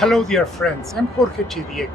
Hello, dear friends. I'm Jorge Chediek,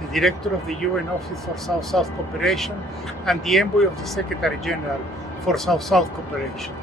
the director of the UN Office for South South Cooperation and the envoy of the Secretary General for South South Cooperation.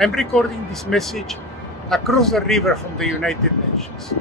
I'm recording this message across the river from the United Nations.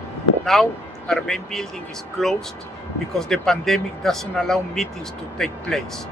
Now, our main building is closed because the pandemic doesn't allow meetings to take place.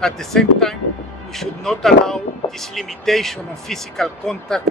At the same time, we should not allow this limitation of physical contact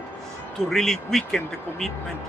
to really weaken the commitment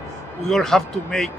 we all have to make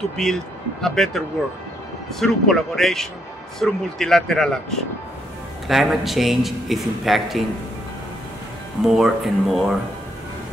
to build a better world through collaboration, through multilateral action. Climate change is impacting more and more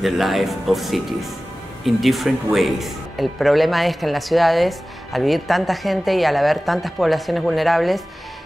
the life of cities in different ways. El problema es que en las ciudades, al vivir tanta gente y al haber tantas poblaciones vulnerables,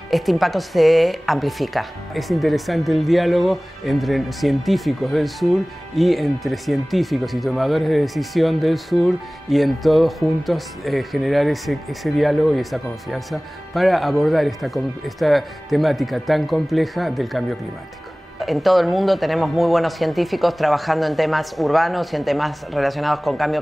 este impacto se amplifica. Es interesante el diálogo entre científicos del sur y entre científicos y tomadores de decisión del sur y en todos juntos eh, generar ese, ese, diálogo y esa confianza para abordar esta, esta temática tan compleja del cambio climático. En todo el mundo tenemos muy buenos científicos trabajando en temas urbanos y en temas relacionados con cambio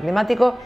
climático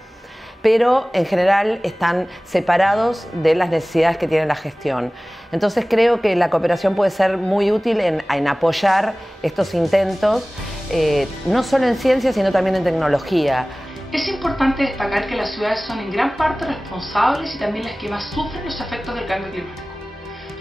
pero en general están separados de las necesidades que tiene la gestión. Entonces creo que la cooperación puede ser muy útil en, apoyar estos intentos, eh, no solo en ciencia, sino también en tecnología. Es importante destacar que las ciudades son en gran parte responsables y también las que más sufren los efectos del cambio climático.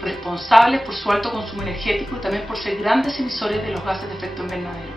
Responsables por su alto consumo energético y también por ser grandes emisores de los gases de efecto invernadero.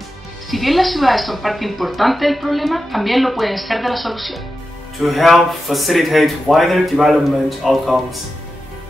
Si bien las ciudades son parte importante del problema, también lo pueden ser de la solución. To help facilitate wider development outcomes,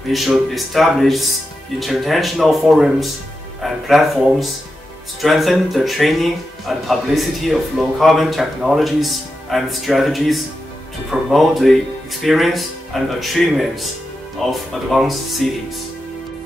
we should establish international forums and platforms, strengthen the training and publicity of low-carbon technologies and strategies to promote the experience and achievements of advanced cities.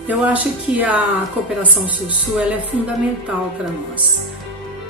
Eu acho que a cooperação sul-sul é fundamental para nós.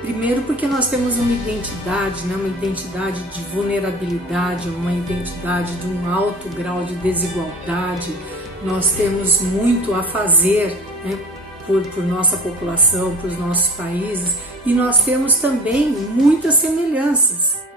Primeiro porque nós temos uma identidade, né, uma identidade de vulnerabilidade, uma identidade de um alto grau de desigualdade. Nós temos muito a fazer né, por, por nossa população, por os nossos países, e nós temos também muitas semelhanças.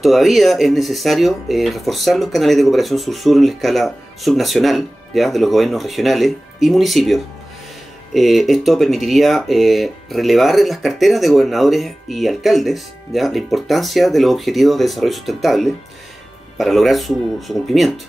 Todavía es necesario eh, reforzar los canales de cooperación sur-sur en la escala subnacional, ¿ya? de los gobiernos regionales y municipios, Eh, esto permitiría eh, relevar en las carteras de gobernadores y alcaldes ¿ya? la importancia de los objetivos de desarrollo sustentable para lograr su, su cumplimiento.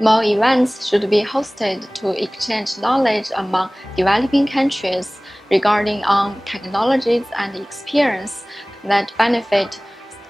More events should be hosted to exchange knowledge among developing countries regarding on technologies and experience that benefit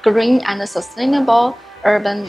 green and sustainable urban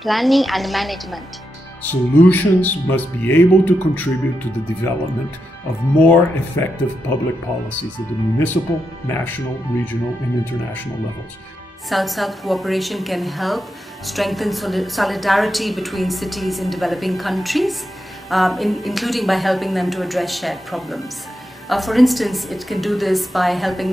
planning and management. Solutions must be able to contribute to the development of more effective public policies at the municipal, national, regional, and international levels. South-South cooperation can help strengthen solidarity between cities in developing countries, um, in, including by helping them to address shared problems. Uh, for instance, it can do this by helping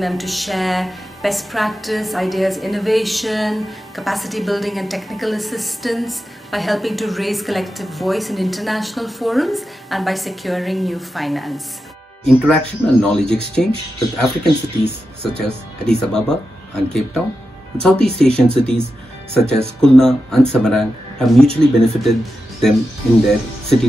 them to share best practice, ideas, innovation, capacity building and technical assistance, by helping to raise collective voice in international forums and by securing new finance. Interaction and knowledge exchange with African cities such as Addis Ababa and Cape Town and Southeast Asian cities such as Khulna and Semarang have mutually benefited them in their city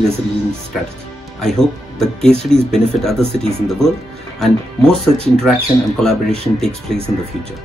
resilience strategy. I hope the case studies benefit other cities in the world and more such interaction and collaboration takes place in the future.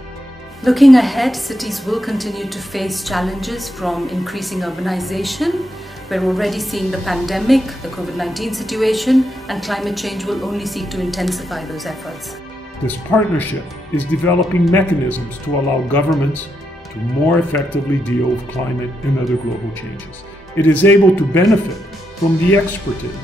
Looking ahead, cities will continue to face challenges from increasing urbanization. We're already seeing the pandemic, the COVID-19 situation, and climate change will only seek to intensify those efforts. This partnership is developing mechanisms to allow governments to more effectively deal with climate and other global changes. It is able to benefit from the expertise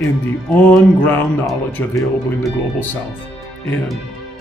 and the on-ground knowledge available in the Global South and,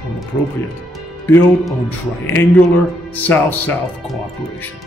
when appropriate, build on triangular South-South cooperation.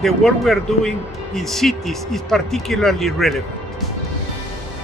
The work we are doing in cities is particularly relevant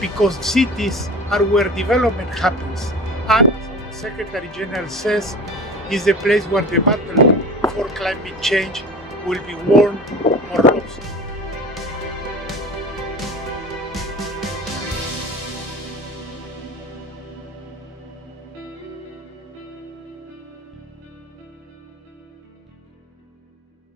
because cities are where development happens and the Secretary General says is the place where the battle for climate change will be won or lost.